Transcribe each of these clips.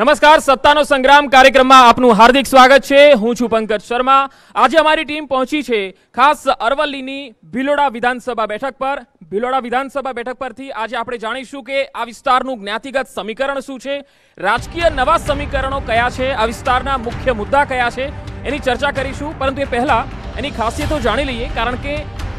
નમસ્કાર, સત્તાનો સંગ્રામ કાર્યક્રમમાં આપનું હાર્દિક સ્વાગત છે. હું છું પંકજ શર્મા. આજે અમારી ટીમ પહોંચી છે ખાસ અરવલ્લીની ભિલોડા વિધાનસભા બેઠક પર. ભિલોડા વિધાનસભા બેઠક પરથી આજે આપણે જાણીશું કે આ વિસ્તારનું જ્ઞાતિગત સમીકરણ શું છે? રાજકીય નવા સમીકરણો કયા છે? આ વિસ્તારના મુખ્ય મુદ્દા કયા છે? એની ચર્ચા કરીશું. પરંતુ એ પહેલાં એની ખાસિયતો જાણી લઈએ, કારણ કે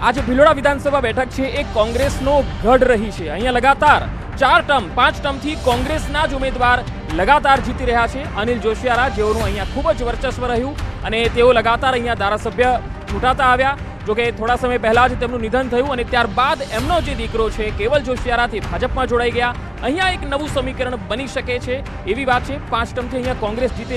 આજે ભિલોડા વિધાનસભા બેઠક છે, એ કોંગ્રેસનો ગઢ રહી છે. અહીંયા લગાતાર ચાર ટર્મ, પાંચ ટર્મથી કોંગ્રેસના જ ઉમેદવાર લગાતાર જીતી રહ્યા છે અનિલ જોશિયારા, જેઓનું અહીંયા ખૂબ જ વર્ચસ્વ રહ્યું અને તેઓ લગાતાર અહીંયા ધારાસભ્ય ચૂંટાતા આવ્યા. જોકે થોડા સમય પહેલાં જ તેમનું નિધન થયું અને ત્યારબાદ એમનો જે દીકરો છે, કેવલ જોશિયારાથી ભાજપમાં જોડાઈ ગયા. અહીંયા એક નવું સમીકરણ બની શકે છે, એવી વાત છે. પાંચ ટર્મથી અહીંયા કોંગ્રેસ જીતે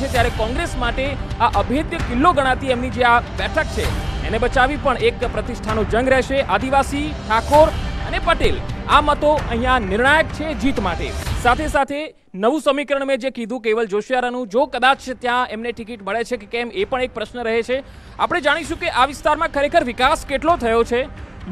છે, ત્યારે કોંગ્રેસ માટે આ અભેદ્ય કિલ્લો ગણાતી એમની જે આ બેઠક છે, એને બચાવી પણ એક પ્રતિષ્ઠાનો જંગ રહેશે. આદિવાસી ઠાકોર અને પટેલ આ મતો અહીંયા નિર્ણાયક છે જીત માટે. સાથે સાથે નવું સમીકરણ મેં જે કીધું કેવલ જોશિયારાનું, જો કદાચ ત્યાં એમને ટિકિટ મળે છે કે કેમ, એ પણ એક પ્રશ્ન રહે છે. આપણે જાણીશું કે આ વિસ્તારમાં ખરેખર વિકાસ કેટલો થયો છે,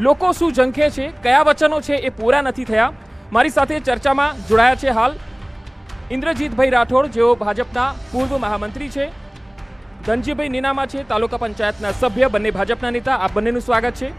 લોકો શું ઝંખે છે, કયા વચનો છે એ પૂરા નથી થયા. મારી સાથે ચર્ચામાં જોડાયા છે હાલ ઇન્દ્રજીતભાઈ રાઠોડ, જેઓ ભાજપના પૂર્વ મહામંત્રી છે. ધનજીભાઈ નીનામા છે, તાલુકા પંચાયતના સભ્ય, બંને ભાજપના નેતા આ બંનેનું સ્વાગત છે.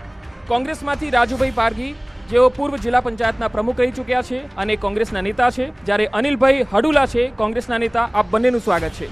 કોંગ્રેસમાંથી રાજુભાઈ પારગી જેઓ પૂર્વ જિલ્લા પંચાયતના પ્રમુખ રહી ચૂક્યા છે અને કોંગ્રેસના નેતા છે, જ્યારે અનિલભાઈ હડુલા છે, કોંગ્રેસના નેતા, આપ બંનેનું સ્વાગત છે.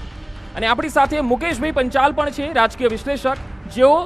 અને આપણી સાથે મુકેશભાઈ પંચાલ પણ છે, રાજકીય વિશ્લેષક. જેઓ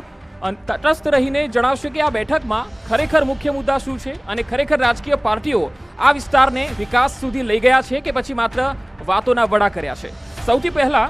તટસ્થ રહીને જણાવશે કે આ બેઠકમાં ખરેખર મુખ્ય મુદ્દા શું છે અને ખરેખર રાજકીય પાર્ટીઓ આ વિસ્તારને વિકાસ સુધી લઈ ગયા છે કે પછી માત્ર વાતોના વડા કર્યા છે? સૌથી પહેલા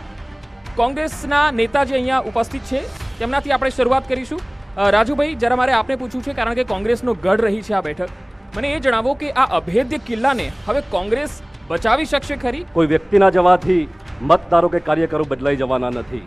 કોંગ્રેસના નેતા જે અહીંયા ઉપસ્થિત છે, તેમનાથી આપણે શરૂઆત કરીશું. રાજુભાઈ, જરા મારે આપને પૂછવું છે, કારણ કે કોંગ્રેસનો ગઢ રહી છે આ બેઠક. મને એ જણાવો કે આ અભેદ્ય કિલ્લાને હવે કોંગ્રેસ બચાવી શકશે ખરી? કોઈ વ્યક્તિના જવાથી મતદારો કે કાર્યકરો બદલાઈ જવાના નથી.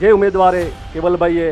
જે ઉમેદવારે કેવલભાઈએ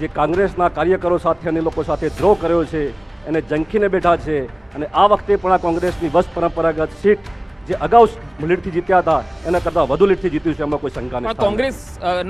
જે કોંગ્રેસના કાર્યકરો સાથે અને લોકો સાથે દ્રોહ કર્યો છે, એને જંખીને બેઠા છે, અને આ વખતે પણ આ કોંગ્રેસની વસ પરંપરાગત સીટ જે અગાઉ લીડથી જીત્યા હતા એના કરતાં વધુ લીડથી જીત્યું છે એમાં કોઈ શંકા નથી કોંગ્રેસ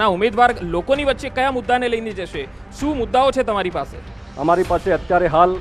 ના ઉમેદવાર લોકોની વચ્ચે કયા મુદ્દાને લઈને જશે? શું મુદ્દાઓ છે તમારી પાસે? અમારી પાસે અત્યારે હાલ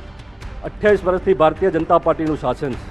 અઠ્યાવીસ વર્ષથી ભારતીય જનતા પાર્ટીનું શાસન છે.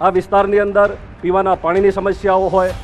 આ વિસ્તારની અંદર પીવાના પાણીની સમસ્યાઓ હોય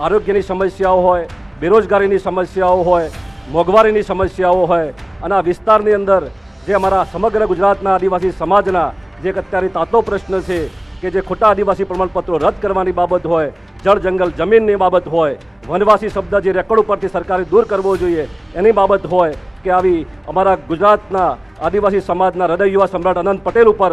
આરોગ્યની સમસ્યાઓ હોય બેરોજગારીની સમસ્યાઓ હોય મોંઘવારીની સમસ્યાઓ હોય અને આ વિસ્તારની અંદર જે અમારા સમગ્ર ગુજરાતના આદિવાસી સમાજના જે અત્યારે તાતો પ્રશ્ન છે કે જે ખોટા આદિવાસી પ્રમાણપત્રો રદ કરવાની બાબત હોય, જળ જંગલ જમીનની બાબત હોય, વનવાસી શબ્દ જે રેકોર્ડ ઉપરથી સરકારે દૂર કરવો જોઈએ, એની બાબત હોય કે આવી અમારા ગુજરાતના આદિવાસી સમાજના હૃદય યુવા સમ્રાટ અનંત પટેલ ઉપર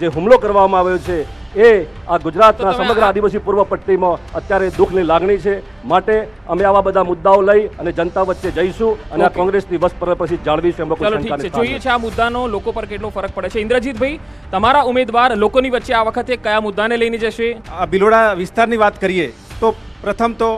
જે હુમલો કરવામાં આવ્યો છે એ આ ગુજરાતના સમગ્ર આદિવાસી પૂર્વ પટ્ટીમાં અત્યારે દુઃખની લાગણી છે. માટે અમે આવા બધા મુદ્દાઓ લઈ અને જનતા વચ્ચે જઈશું અને આ કોંગ્રેસની વસ પર પછી જાળવીશું એમાં કોઈ ઠીક છે. જોઈએ છે આ મુદ્દાનો લોકો પર કેટલો ફરક પડે છે. ઇન્દ્રજીતભાઈ તમારા ઉમેદવાર લોકોની વચ્ચે આ વખતે કયા મુદ્દાને લઈને જશે? આ ભિલોડા વિસ્તારની વાત કરીએ તો પ્રથમ તો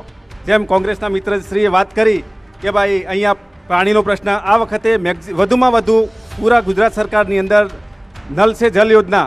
જેમ કોંગ્રેસના મિત્રશ્રીએ વાત કરી કે ભાઈ અહીંયા પાણીનો પ્રશ્ન આ વખતે મેક્ઝી વધુમાં વધુ પૂરા ગુજરાત સરકારની અંદર નલ સે જલ યોજના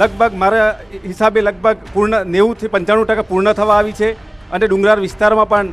લગભગ મારા હિસાબે લગભગ પૂર્ણ નેવુંથી પંચાણું ટકા પૂર્ણ થવા આવી છે અને ડુંગરાળ વિસ્તારમાં પણ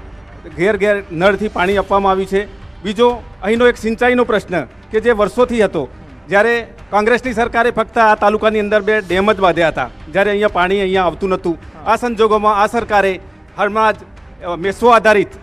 ઘેર ઘેર નળથી પાણી આપવામાં આવ્યું છે. બીજો અહીંનો એક સિંચાઈનો પ્રશ્ન કે જે વર્ષોથી હતો, જ્યારે કોંગ્રેસની સરકારે ફક્ત આ તાલુકાની અંદર બે ડેમ જ બાંધ્યા હતા, જ્યારે અહીંયા પાણી અહીંયા આવતું નહોતું. આ સંજોગોમાં આ સરકારે હાલમાં જ મેસો આધારિત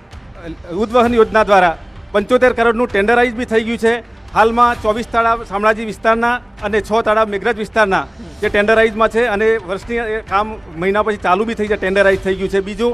ઉદ્વહન યોજના દ્વારા પંચોતેર કરોડનું ટેન્ડરાઇઝ બી થઈ ગયું છે. હાલમાં ચોવીસ તળાવ શામળાજી વિસ્તારના અને છ તળાવ મેઘરજ વિસ્તારના જે ટેન્ડરાઇઝમાં છે અને વર્ષની એ કામ મહિના પછી ચાલુ બી થઈ જાય ટેન્ડરાઇઝ થઈ ગયું છે. બીજું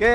કે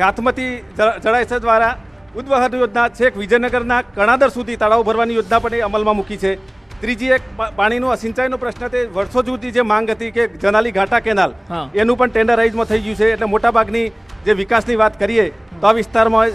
હાથમતી જળાશય દ્વારા ઉદ્વહન યોજના છેક વિજયનગરના કણાદર સુધી તળાવ ભરવાની યોજના પણ એ અમલમાં મૂકી છે. ત્રીજી એક પાણીનો સિંચાઈનો પ્રશ્ન તે વર્ષો સુધી જે માંગ હતી કે જનાલી ઘાટા કેનાલ હા. એનું પણ ટેન્ડરાઇઝમાં થઈ ગયું છે. એટલે મોટાભાગની જે વિકાસની વાત કરીએ તો આ વિસ્તારમાં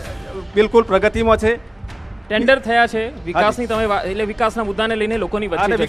બિલકુલ પ્રગતિમાં છે. ટેન્ડર થયા છે વિકાસની તમે એટલે વિકાસના મુદ્દાને લઈને લોકોની વચ્ચે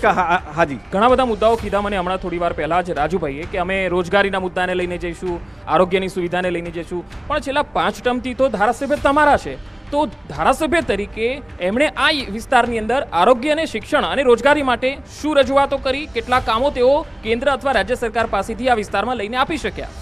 હાજી. ઘણા બધા મુદ્દાઓ કીધા મને હમણાં થોડી વાર પહેલા જ રાજુભાઈએ કે અમે રોજગારીના મુદ્દાને લઈને જઈશું આરોગ્યની સુવિધાને લઈને જઈશું. પણ છેલ્લા પાંચ ટર્મથી તો ધારાસભ્ય તમારા છે. તો ધારાસભ્ય તરીકે એમણે આ વિસ્તારની અંદર આરોગ્ય અને શિક્ષણ અને રોજગારી માટે શું રજૂઆતો કરી? કેટલા કામો તેઓ કેન્દ્ર અથવા રાજ્ય સરકાર પાસેથી આ વિસ્તારમાં લઈને આપી શક્યા?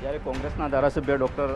જ્યારે કોંગ્રેસના ધારાસભ્ય ડૉક્ટર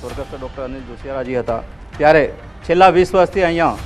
સ્વર્ગસ્થ ડૉક્ટર અનિલ જોશિયારાજી હતા ત્યારે છેલ્લા વીસ વર્ષથી અહીંયા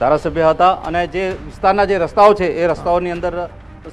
ધારાસભ્ય હતા અને જે વિસ્તારના જે રસ્તાઓ છે, એ રસ્તાઓની અંદર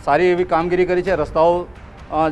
સારી એવી કામગીરી કરી છે. રસ્તાઓ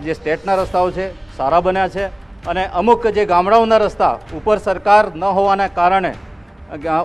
જે સ્ટેટના રસ્તાઓ છે, સારા બન્યા છે અને અમુક જે ગામડાઓના રસ્તા ઉપર સરકાર ન હોવાના કારણે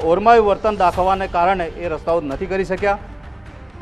ઓરમાયું વર્તન દાખવવાને કારણે એ રસ્તાઓ નથી કરી શક્યા.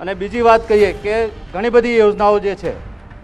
અને બીજી વાત કહીએ કે ઘણી બધી યોજનાઓ જે છે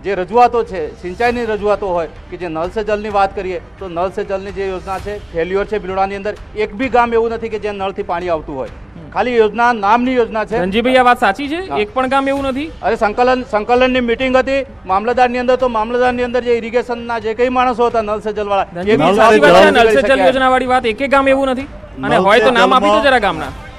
જે રજૂઆતો છે સિંચાઈની રજૂઆતો હોય કે જે નલ સે જલની વાત કરીએ તો નલ સે જલની જે યોજના છે ફેલ્યોર છે ભીલોડાની અંદર એક બી ગામ એવું નથી કે જે નળથી પાણી આવતું હોય. ખાલી યોજના નામની યોજના છે. ધનજીભાઈ આ વાત સાચી છે? એક પણ ગામ એવું નથી? અરે સંકલન સંકલનની મિટિંગ હતી. મામલતદારની અંદર તો મામલતદારની અંદર જે ઇરિગેશનના જે કઈ માણસો હતા નલ સે જલવાળા છે સે જલ શક્યા. યોજના વાળી વાત એકે ગામ એવું નથી? અને હોય તો નામ આપી દો જરા ગામના.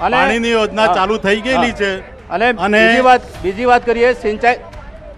પાણીની યોજના ચાલુ થઈ ગયેલી છે. અને- બીજી વાત બીજી વાત કરીએ સિંચાઈ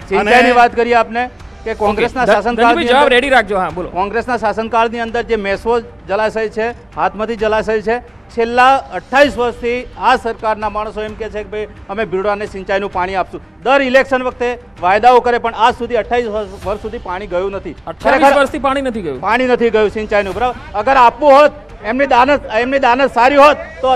સિંચાઈની વાત કરીએ આપને કે કોંગ્રેસના ધનજીભાઈ જવાબ રેડી રાખજો હા બોલો. કોંગ્રેસના શાસનકાળની અંદર જે મેસવો જલાશય છે હાથમાંથી જલાશય છે છેલ્લા અઠ્ઠાવીસ વર્ષથી આ સરકારના માણસો એમ કે છે કે ભાઈ અમે ભીડોડાને સિંચાઈનું પાણી આપશું. દર ઇલેક્શન વખતે વાયદાઓ કરે પણ આજ સુધી અઠ્ઠાવીસ વર્ષ સુધી પાણી ગયું નથી. અઠ્ઠાવીસ વર્ષથી પાણી નથી ગયું. પાણી નથી ગયું સિંચાઈનું બરાબર? અગર આપવું હોત એમની દાનત એમની દાનત સારી હોત તો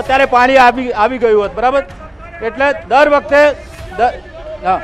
અત્યારે પાણી આવી આવી ગયું હોત બરાબર? એટલે દર વખતે હા.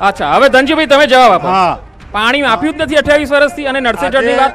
અચ્છા હવે ધનજીભાઈ તમે જવાબ આપો. હા. પાણી આપ્યું જ નથી અઠ્યાવીસ વર્ષથી અને નળસે વાત.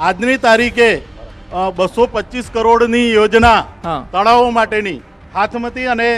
આજની તારીખે બસો પચીસ કરોડની યોજના તળાવો માટેની હાથમતી અને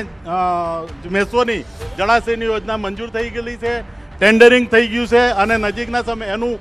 મેસોની જળાશયની યોજના મંજૂર થઈ ગયેલી છે ટેન્ડરિંગ થઈ ગયું છે અને નજીકના સમય એનું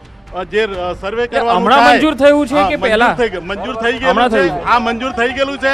જે સર્વે કરવા હમણાં મંજૂર થયું છે કે પહેલા? મંજૂર થઈ ગયું ગયેલું છે. આ મંજૂર થઈ ગયેલું છે.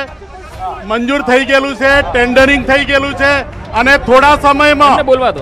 મંજૂર થઈ ગયેલું છે ટેન્ડરિંગ થઈ ગયેલું છે અને થોડા સમયમાં.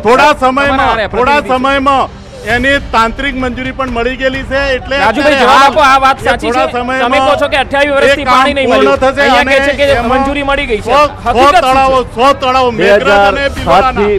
થોડા સમયમાં થોડા સમયમાં એની તાંત્રિક મંજૂરી પણ મળી ગયેલી છે એટલે રાજુભાઈ જવાબ આપો આ વાત સાચી છે? તમે કહો છો કે 28 વર્ષથી પાણી નહીં મળ્યું. થશે અહીંયા કહે છે કે મંજૂરી મળી ગઈ છે? હકીકત? તળાવો તળાવો મેઘરજ અને થી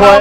હોય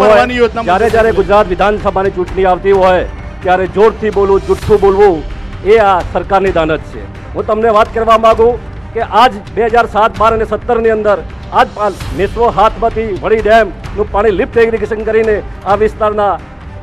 હોય જ્યારે જ્યારે ગુજરાત વિધાનસભાની ચૂંટણી આવતી હોય ત્યારે જોરથી બોલવું જુઠ્ઠું બોલવું એ આ સરકારની દાનત છે. હું તમને વાત કરવા માંગુ કે આજ બે હજાર સાત બાર અને સત્તરની અંદર આજ મેસવો હાથમાંથી વળી ડેમનું પાણી લિફ્ટ ઇરિગેશન કરીને આ વિસ્તારના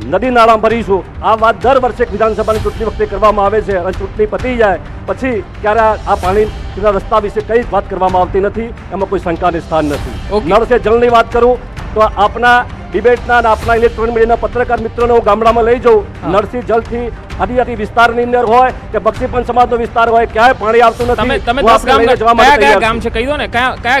નદી નાળા ભરીશું આ વાત દર વર્ષે વિધાનસભાની ચૂંટણી વખતે કરવામાં આવે છે અને ચૂંટણી પતી જાય પછી ક્યારે આ- પાણીના રસ્તા વિશે કંઈ જ વાત કરવામાં આવતી નથી એમાં કોઈ શંકાને સ્થાન નથી. નળ જળની જલની વાત કરું તો આપના ડિબેટના આપના ઇલેક્ટ્રોનિક મીડિયાના પત્રકાર મિત્રોને હું ગામડામાં લઈ જાઉં. નરસિંહ જલથી આદિજાતિ વિસ્તારની અંદર હોય કે બક્ષીપંચ સમાજનો વિસ્તાર હોય ક્યાંય પાણી આવતું તમે નથી તમે દસ ગામ જવા કયા માટે કયા તૈયાર ગામ છે. કહી દો ને. કયા કયા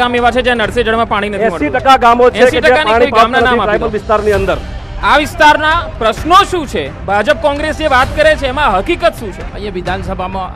ગામ એવા છે જ્યાં જળમાં પાણી નથી એસી મળતું? ટકા ગામો છે કે જ્યાં પાણી ગામના નામ ટ્રાઇબલ વિસ્તારની અંદર. આ વિસ્તારના પ્રશ્નો શું છે? ભાજપ કોંગ્રેસ જે વાત કરે છે એમાં હકીકત શું છે? અહીંયા વિધાનસભામાં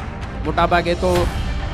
મોટાભાગે તો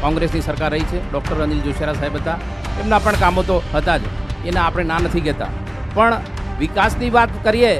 કોંગ્રેસની સરકાર રહી છે. ડૉક્ટર અનિલ જોશેરા સાહેબ હતા. એમના પણ કામો તો હતા જ. એના આપણે ના નથી કહેતા. પણ વિકાસની વાત કરીએ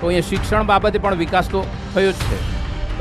તો અહીંયા શિક્ષણ બાબતે પણ વિકાસ તો થયો જ છે.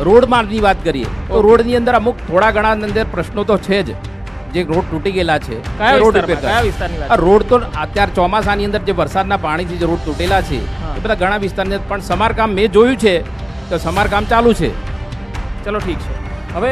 રોડમાંની વાત કરીએ તો રોડની અંદર અમુક થોડા ઘણા અંદર પ્રશ્નો તો છે જ જે રોડ તૂટી ગયેલા છે. રોડ આ રોડ તો અત્યારે ચોમાસાની અંદર જે વરસાદના પાણીથી જે રોડ તૂટેલા છે એ બધા ઘણા વિસ્તારની અંદર પણ સમારકામ મેં જોયું છે તો સમારકામ ચાલુ છે. ચલો ઠીક છે. હવે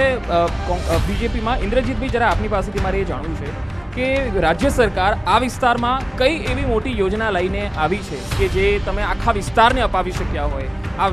બીજેપીમાં ઇન્દ્રજીતભાઈ જરા આપની પાસેથી મારે એ જાણવું છે. કે રાજ્ય સરકાર આ વિસ્તારમાં કઈ એવી મોટી યોજના લઈને આવી છે કે જે તમે આખા વિસ્તારને અપાવી શક્યા હોય આ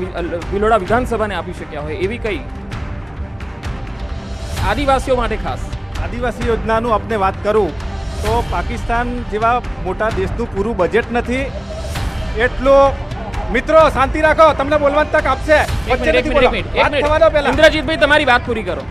ભિલોડા વિધાનસભાને આપી શક્યા હોય એવી કઈ? આદિવાસીઓ માટે ખાસ. આદિવાસી યોજનાનું આપણે વાત કરું તો પાકિસ્તાન જેવા મોટા દેશનું પૂરું બજેટ નથી. એટલું મિત્રો શાંતિ રાખો તમને બોલવાની તક આપશે. ઇન્દ્રજીતભાઈ તમારી વાત પૂરી કરો.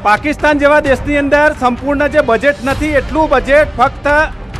પાકિસ્તાન જેવા દેશની અંદર સંપૂર્ણ જે બજેટ નથી એટલું બજેટ ફક્ત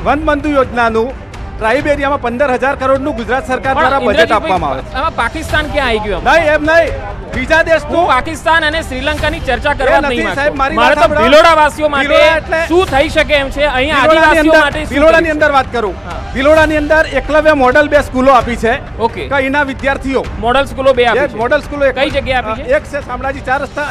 વનબંધુ યોજનાનું ટ્રાઇબ એરિયામાં પંદર હજાર કરોડનું ગુજરાત સરકાર દ્વારા બજેટ આપવામાં આવે ઇન્દ્રજીતભાઈ, પાકિસ્તાન ક્યાં આવી ગયું છે નહીં એમ નહીં. બીજા દેશનું પાકિસ્તાન અને શ્રીલંકાની ચર્ચા કરવા નથી, નહીં સાહેબ, મારી તો સાંભળો. ભિલોડા વાસીઓ માટે શું થઈ શકે એમ છે? અહીંયા આદિવાસીઓ માટે ભિલોડાની અંદર વાત કરું. ભિલોડાની અંદર એકલવ્ય મોડલ બે સ્કૂલો આપી છે. ઓકે. કે અહીંના વિદ્યાર્થીઓ. મોડલ સ્કૂલો બે આપી છે. મોડલ સ્કૂલો કઈ જગ્યાએ આપી છે? એક છે શામળાજી ચાર રસ્તા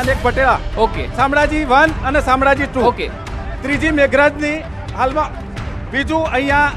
અને એક પટેલા. ઓકે. શામળાજી વન અને શામળાજી ટુ. ઓકે. ત્રીજી મેઘરાજની હાલમાં બીજું અહીંયા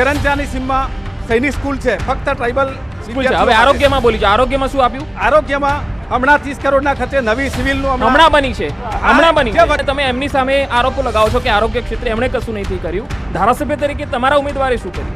ખેરંચાની સીમમાં સૈનિક સ્કૂલ છે. ફક્ત ટ્રાઇબલ સ્કૂલ છે. હવે આરોગ્યમાં બોલી છે. આરોગ્યમાં શું આપ્યું? આરોગ્યમાં હમણાં ત્રીસ કરોડના ખર્ચે નવી સિવિલનું હમણાં બની છે. હમણાં બની છે. તમે એમની સામે આરોપો લગાવો છો કે આરોગ્ય ક્ષેત્રે એમણે કશું નથી કર્યું. ધારાસભ્ય તરીકે તમારા ઉમેદવારે શું કર્યું?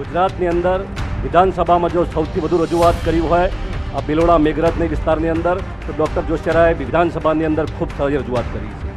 ગુજરાતની અંદર વિધાનસભામાં જો સૌથી વધુ રજૂઆત કરી હોય આ બિલોડા મેઘરજની વિસ્તારની અંદર તો ડૉક્ટર જોશેરાએ વિધાનસભાની અંદર ખૂબ સારી રજૂઆત કરી છે.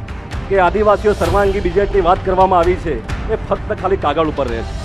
કે આદિવાસીઓ સર્વાંગી બજેટની વાત કરવામાં આવી છે એ ફક્ત ખાલી કાગળ ઉપર રહે છે.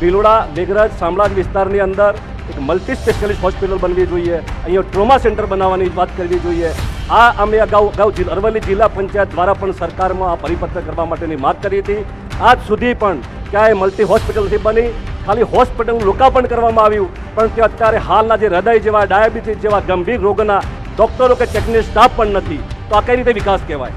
બિલોડા મેઘરજ શામળાજ વિસ્તારની અંદર એક મલ્ટી સ્પેશિયાલિસ્ટ હોસ્પિટલ બનવી જોઈએ. અહીંયા ટ્રોમા સેન્ટર બનાવવાની વાત કરવી જોઈએ. આ અમે અગાઉ અગાઉ જિલ્લા- અરવલ્લી જિલ્લા પંચાયત દ્વારા પણ સરકારમાં આ પરિપત્ર કરવા માટેની વાત કરી હતી. આજ સુધી પણ ક્યાંય મલ્ટી હોસ્પિટલ નથી બની ખાલી હોસ્પિટલનું લોકાર્પણ કરવામાં આવ્યું. પણ તે અત્યારે હાલના જે હૃદય જેવા ડાયાબિટીસ જેવા ગંભીર રોગના ડોક્ટરો કે ટેકનિક સ્ટાફ પણ નથી. તો આ કઈ રીતે વિકાસ કહેવાય?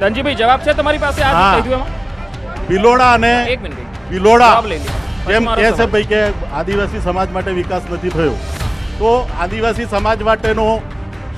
ધનજીભાઈ જવાબ છે તમારી પાસે? ભિલોડા અને ભિલોડા. જેમ કહે છે ભાઈ કે આદિવાસી સમાજ માટે વિકાસ નથી થયો. તો આદિવાસી સમાજ માટેનો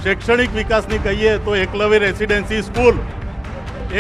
શૈક્ષણિક વિકાસની કહીએ તો Eklavya residency school.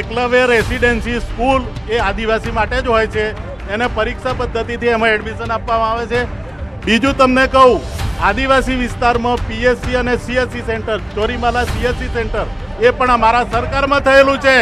Eklavya residency school એ આદિવાસી માટે જ હોય છે. એને પરીક્ષા પદ્ધતિથી એમાં એડમિશન આપવામાં આવે છે. બીજું તમને કહું આદિવાસી વિસ્તારમાં પીએસસી અને CSC centre Chorimala CSC centre એ પણ અમારા સરકારમાં થયેલું છે.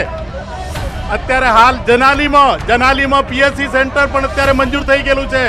અત્યારે હાલ જનાલીમાં જનાલીમાં પીએચસી સેન્ટર પણ અત્યારે મંજૂર થઈ ગયેલું છે.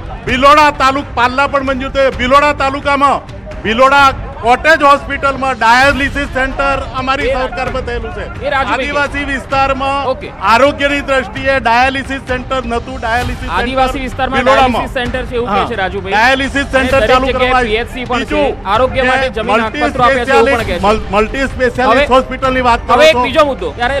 ભિલોડા તાલુક, પાલ્લા પણ મંજૂર થયું. ભિલોડા તાલુકામાં ભિલોડા કોટેજ હોસ્પિટલમાં ડાયાલિસિસ સેન્ટર અમારી સરકાર સરકારમાં થયેલું છે. કે- આદિવાસી વિસ્તારમાં આરોગ્યની દ્રષ્ટિએ ડાયાલિસિસ સેન્ટર નતું ડાયાલિસિસ આદિવાસી વિસ્તારમાં. ડાયાલિસિસ સેન્ટર છે એવું છે રાજુભાઈ ડાયાલિસિસ સેન્ટર ચાલુ કરવા પીએચસી પણ છે. આરોગ્ય માટે જમીન હકપત્રો આપે છે એવું પણ છે. મલ્ટી સ્પેશિયાલિસ્ટ હોસ્પિટલની વાત કરો હવે એક બીજો મુદ્દો. ત્યારે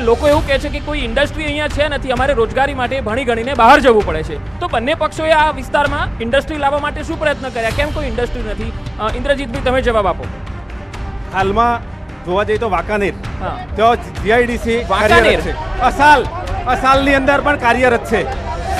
લોકો એવું કહે છે કે કોઈ ઇન્ડસ્ટ્રી અહીંયા છે નથી અમારે રોજગારી માટે ભણી ગણીને બહાર જવું પડે છે. તો બંને પક્ષોએ આ વિસ્તારમાં ઇન્ડસ્ટ્રી લાવવા માટે શું પ્રયત્ન કર્યા? કેમ કોઈ ઇન્ડસ્ટ્રી નથી? ઇન્દ્રજીતભાઈ તમે જવાબ આપો. હાલમાં જોવા જઈએ તો વાંકાનેર. તો જીઆઈડીસી. કાર્યરત છે. અસાલ અસાલની અંદર પણ કાર્યરત છે.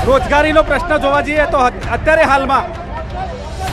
રોજગારીનો પ્રશ્ન જોવા જઈએ તો અત્યારે હાલમાં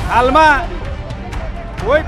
હાલમાં કોઈ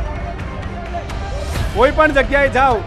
કોઈ પણ જગ્યાએ જાઓ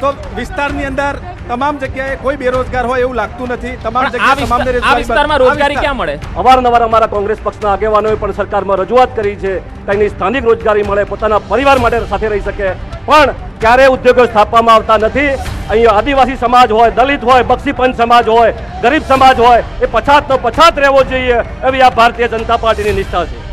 તો વિસ્તારની અંદર તમામ જગ્યાએ કોઈ બેરોજગાર હોય એવું લાગતું નથી. તમામ જગ્યાએ તમામને આ રોજગારી વિસ્તારમાં રોજગારી ક્યાં મળે? અવારનવાર અમારા કોંગ્રેસ પક્ષના આગેવાનોએ પણ સરકારમાં રજૂઆત કરી છે તેની સ્થાનિક રોજગારી મળે પોતાના પરિવાર માટે સાથે રહી શકે. પણ ક્યારે ઉદ્યોગો સ્થાપવામાં આવતા નથી. અહીંયા આદિવાસી સમાજ હોય દલિત હોય બક્ષીપંચ સમાજ હોય ગરીબ સમાજ હોય એ પછાતનો પછાત રહેવો જોઈએ એવી આ ભારતીય જનતા પાર્ટીની નિષ્ઠા છે.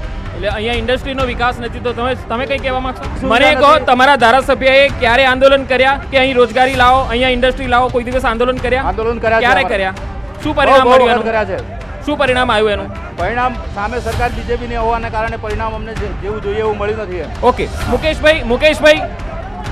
એટલે અહીંયા ઇન્ડસ્ટ્રીનો વિકાસ નથી તો તમે તમે કંઈ કહેવા માંગશો? મને કહો તમારા ધારાસભ્યએ ક્યારે આંદોલન કર્યા? કે અહીં રોજગારી લાવો અહીંયા ઇન્ડસ્ટ્રી લાવો કોઈ દિવસ આંદોલન કર્યા? આંદોલન કર્યા ક્યારે કર્યા? શું પરિણામ મળ્યું કર્યા છે. શું પરિણામ આવ્યું એનું? પરિણામ સામે સરકાર બીજેપીની હોવાને કારણે પરિણામ અમને જેવું જોઈએ એવું મળ્યું નથી ઓકે. મુકેશભાઈ મુકેશભાઈ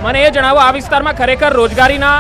મને એ જણાવો આ વિસ્તારમાં ખરેખર રોજગારીના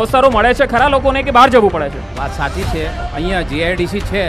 અવસરો મળે છે ખરા લોકોને કે બહાર જવું પડે છે? વાત સાચી છે. અહીંયા જીઆઈડીસી છે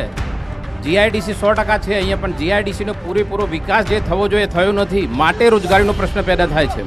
જીઆઈડીસી સો ટકા છે અહીંયા પણ જીઆઈડીસીનો પૂરેપૂરો વિકાસ જે થવો જોઈએ થયો નથી માટે રોજગારીનો પ્રશ્ન પેદા થાય છે.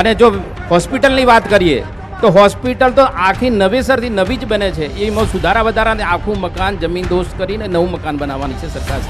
અને જો હોસ્પિટલની વાત કરીએ તો હોસ્પિટલ તો આખી નવેસરથી નવી જ બને છે. એમાં સુધારા વધારાને આખું મકાન જમીન દોસ્ત કરીને નવું મકાન બનાવવાની છે સરકાર.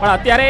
પણ અત્યારે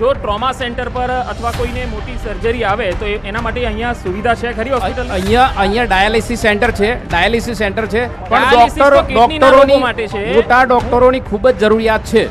જો ટ્રોમા સેન્ટર પર અથવા કોઈને મોટી સર્જરી આવે તો એના માટે અહીંયા સુવિધા છે ખરી હોસ્પિટલ અહીંયા અહીંયા ડાયાલિસિસ સેન્ટર છે. ડાયાલિસિસ સેન્ટર છે. પણ ડોક્ટરો ડોક્ટરોની માટે છે. મોટા ડોક્ટરોની ખૂબ જ જરૂરિયાત છે.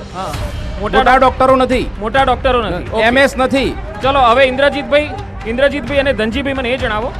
મોટા ડોક્ટરો નથી. મોટા ડોક્ટરો નથી. એમએસ નથી. ચલો હવે ઇન્દ્રજીતભાઈ ઇન્દ્રજીતભાઈ અને ધનજીભાઈ મને એ જણાવો.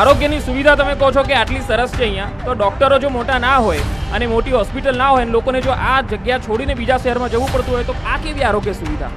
આરોગ્યની સુવિધા તમે કહો છો કે આટલી સરસ છે અહીંયા. તો ડોક્ટરો જો મોટા ના હોય અને મોટી હોસ્પિટલ ના હોય લોકોને જો આ જગ્યા છોડીને બીજા શહેરમાં જવું પડતું હોય તો આ કેવી આરોગ્ય સુવિધા?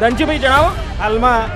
ધનજીભાઈ જણાવો. હાલમાં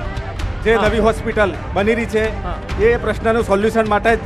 જે નવી હોસ્પિટલ બની રહી છે એ પ્રશ્નનું સોલ્યુશન માટે જ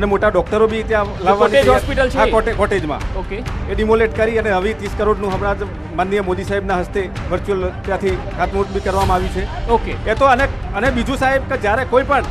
અને મોટા ડોક્ટરો બી ત્યાં લાવવાની હોસ્પિટલ છે. કોટે કોટેજમાં ઓકે એ? ડિમોલેટ કરી અને હવે ત્રીસ કરોડનું હમણાં જ માનનીય મોદી સાહેબના હસ્તે વર્ચ્યુઅલ ત્યાંથી ખાતમુહૂર્ત બી કરવામાં આવ્યું છે. ઓકે એ તો અને અને બીજું સાહેબ કે જ્યારે કોઈ પણ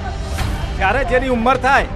જ્યારે જેની ઉંમર થાય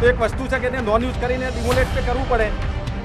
તો એક વસ્તુ છે કે એને નોન યુઝ કરીને ડિમોલેટ કરવું પડે.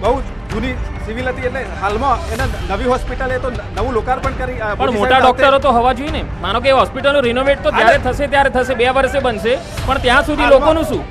બહુ જૂની સિવિલ હતી એટલે હાલમાં એને નવી હોસ્પિટલ એ તો નવું લોકાર્પણ કરી પણ મોટા ડોક્ટરો તો હોવા જોઈએ ને. માનો કે હોસ્પિટલો રિનોવેટ તો જ્યારે થશે ત્યારે થશે બે વર્ષે બનશે. પણ ત્યાં સુધી લોકોનું શું?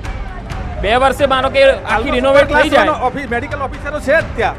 બે વર્ષે માનો કે આખી રિનોવેટ થઈ જાય. ઓફિસ મેડિકલ ઓફિસરો છે જ ત્યાં.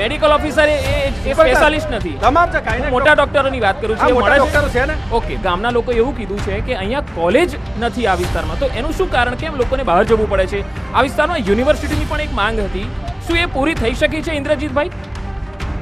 મેડિકલ ઓફિસર એ. સ્પેશિયાલિસ્ટ નથી. તમામ મોટા ડોક્ટરોની વાત કરું છું. મોટા? ડોક્ટરો છે ને? ઓકે ગામના લોકો એવું કીધું છે કે અહીંયા કોલેજ નથી આ વિસ્તારમાં. તો એનું શું કારણ? કેમ લોકોને બહાર જવું પડે છે? આ વિસ્તારમાં યુનિવર્સિટીની પણ એક માંગ હતી. શું એ પૂરી થઈ શકી છે ઇન્દ્રજીતભાઈ?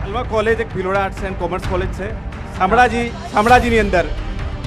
અલવા કોલેજ એક Bhiloda arts and commerce college છે. શામળાજી શામળાજીની અંદર.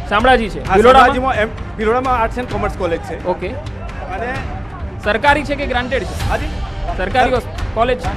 શામળાજી છે. હા, ભિલોડામાં? એમ ભિલોડામાં આર્ટ્સ એન્ડ કોમર્સ કોલેજ છે. ઓકે. અને સરકારી છે કે ગ્રાન્ટેડ છે? હાજી. સરકારી કોલેજ છે?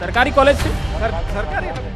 સરકારી કોલેજ છે? સર-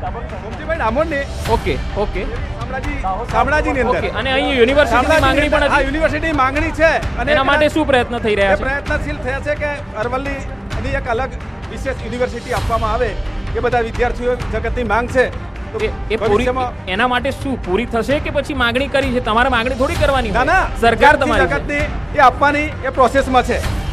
સરકારી સોમજીભાઈ ડામોરની ઓકે ઓકે. શામળાજી શામળાજીની અંદર. અને અહીં યુનિવર્સિટીની માંગણી પણ હતી. યુનિવર્સિટી માંગણી છે અને એના માટે શું પ્રયત્ન થઈ રહ્યા છે? પ્રયત્નશીલ થયા છે કે અરવલ્લીની એક અલગ વિશેષ યુનિવર્સિટી આપવામાં આવે. એ બધા વિદ્યાર્થીઓ જગતની માંગ છે. તો એ એ પૂરી એના માટે શું પૂરી થશે કે પછી માગણી કરી છે? તમારે માગણી થોડી કરવાની ના ના. સરકાર તમારી જગતની એ આપવાની એ પ્રોસેસમાં છે.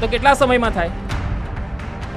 તો કેટલા સમયમાં થાય?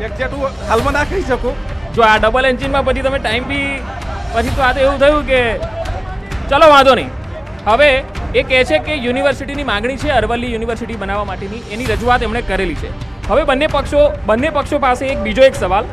એક્ઝેક્ટ હું હાલમાં ના કહી શકું. જો આ ડબલ એન્જિનમાં પછી તમે ટાઈમ બી પછી તો આ તો એવું થયું કે ચલો વાંધો નહીં. હવે એ કહે છે કે યુનિવર્સિટીની માગણી છે અરવલ્લી યુનિવર્સિટી બનાવવા માટેની. એની રજૂઆત એમણે કરેલી છે. હવે બંને પક્ષો બંને પક્ષો પાસે એક બીજો એક સવાલ.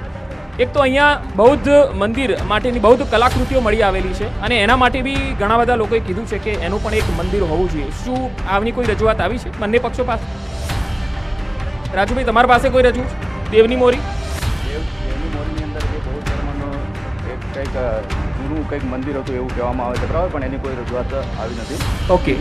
એક તો અહીંયા બૌદ્ધ મંદિર માટેની બૌદ્ધ કલાકૃતિઓ મળી આવેલી છે અને એના માટે બી ઘણા બધા લોકોએ કીધું છે કે એનું પણ એક મંદિર હોવું જોઈએ. શું આવની કોઈ રજૂઆત આવી છે બંને પક્ષો પાસે? રાજુભાઈ, તમારા પાસે કોઈ રજૂ? દેવની મોરી? કંઈક જૂનું કંઈક મંદિર હતું એવું કહેવામાં આવે છે. બરાબર? પણ એની કોઈ રજૂઆત આવી નથી. ઓકે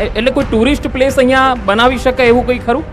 એ- એટલે કોઈ ટુરિસ્ટ પ્લેસ અહીંયા બનાવી શકાય એવું કંઈ ખરું?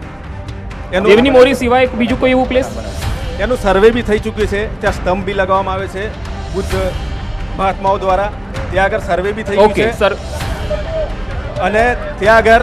એનું દેવની મોરી સિવાય બીજું કોઈ એવું પ્લેસ એનું સર્વે બી થઈ ચૂક્યું છે. ત્યાં સ્તંભ બી લગાવવામાં આવે છે બુદ્ધ મહાત્માઓ દ્વારા. ત્યાં આગળ સર્વે બી થઈ ગયું છે. સર અને ત્યાં આગળ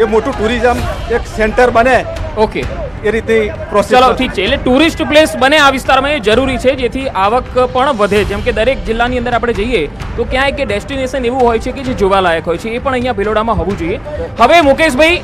એ મોટું ટુરિઝમ એક સેન્ટર બને. ઓકે એ રીતે પ્રોસેસ ચલો ઠીક છે. એટલે ટુરિસ્ટ પ્લેસ બને આ વિસ્તારમાં એ જરૂરી છે જેથી આવક પણ વધે. જેમ કે દરેક જિલ્લાની અંદર આપણે જઈએ તો ક્યાંય કે ડેસ્ટિનેશન એવું હોય છે કે જે જોવાલાયક હોય છે એ પણ અહીંયા ભિલોડામાં હોવું જોઈએ. હવે મુકેશભાઈ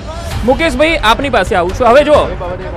મુકેશભાઈ આપની પાસે આવું છું. હવે જો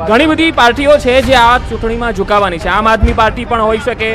ઘણી બધી પાર્ટીઓ છે જે આ ચૂંટણીમાં ઝુકાવાની છે. આમ આદમી પાર્ટી પણ હોઈ શકે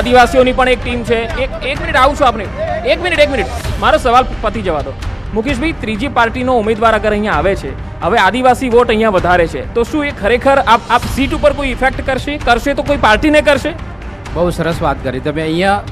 આદિવાસીઓની પણ એક ટીમ છે. એક એક મિનિટ આવું છું આપને. એક મિનિટ એક મિનિટ. મારો સવાલ પતી જવા દો. મુકેશભાઈ ત્રીજી પાર્ટીનો ઉમેદવાર અગર અહીંયા આવે છે હવે આદિવાસી વોટ અહીંયા વધારે છે. તો શું એ ખરેખર આપ આપ સીટ ઉપર કોઈ ઇફેક્ટ કરશે? કરશે તો કોઈ પાર્ટીને કરશે? બહુ સરસ વાત કરી. તમે અહીંયા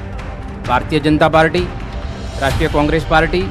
ભારતીય જનતા પાર્ટી રાષ્ટ્રીય કોંગ્રેસ પાર્ટી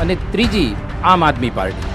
અને ત્રીજી આમ આદમી પાર્ટી.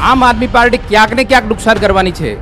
આમ આદમી પાર્ટી ક્યાંક ને ક્યાંક નુકસાન કરવાની છે.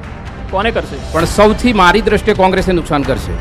કોને કરશે? પણ સૌથી મારી દ્રષ્ટિએ કોંગ્રેસને નુકસાન કરશે.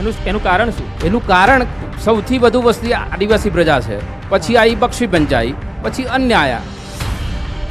એનું એનું કારણ શું? એનું કારણ સૌથી વધુ વસ્તી આદિવાસી પ્રજા છે. પછી આવી બક્ષી પંચાઈ પછી અન્ય આયા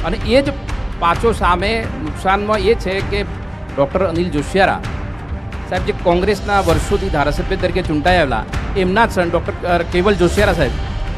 અને એ જ પાછો સામે નુકસાનમાં એ છે કે ડૉક્ટર અનિલ જોશિયારા સાહેબ જે કોંગ્રેસના વર્ષોથી ધારાસભ્ય તરીકે ચૂંટાયેલા એમના જ સન ડૉક્ટર કેવલ જોશિયારા સાહેબ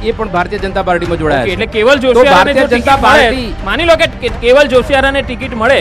એ પણ ભારતીય જનતા પાર્ટીમાં જોડાયા એટલે કેવલ જોશિયારાને જનતા પાર્ટી માની લો કે કેવલ જોશિયારાને ટિકિટ મળે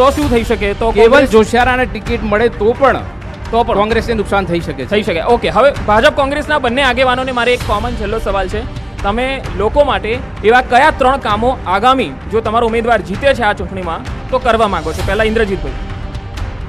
તો શું થઈ શકે? તો કેવલ જોશિયારાને ટિકિટ મળે તો પણ તો પણ. કોંગ્રેસને નુકસાન થઈ શકે થઈ શકે. ઓકે હવે ભાજપ કોંગ્રેસના બંને આગેવાનોને મારે એક કોમન છેલ્લો સવાલ છે. તમે લોકો માટે એવા કયા ત્રણ કામો આગામી જો તમારો ઉમેદવાર જીતે છે આ ચૂંટણીમાં તો કરવા માંગો છો? પહેલા ઇન્દ્રજીતભાઈ.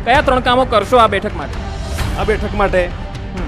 કયા ત્રણ કામો કરશો આ બેઠક માટે? આ બેઠક માટે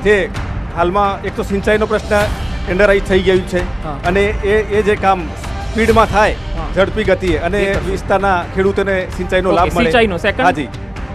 જે હાલમાં એક તો સિંચાઈનો પ્રશ્ન ટેન્ડરાઇઝ થઈ ગયું છે અને એ એ જે કામ સ્પીડમાં થાય ઝડપી ગતિએ અને. વિસ્તારના ખેડૂતોને સિંચાઈનો લાભ મળે. સિંચાઈનો, સેકન્ડ હાજી.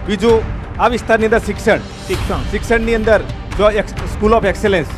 બીજું આ વિસ્તારની અંદર શિક્ષણ. શિક્ષણ. શિક્ષણની અંદર જો સ્કૂલ ઓફ એક્સેલન્સ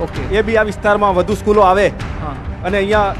ઓકે. એ બી આ વિસ્તારમાં વધુ સ્કૂલો આવે હા. અને અહીંયા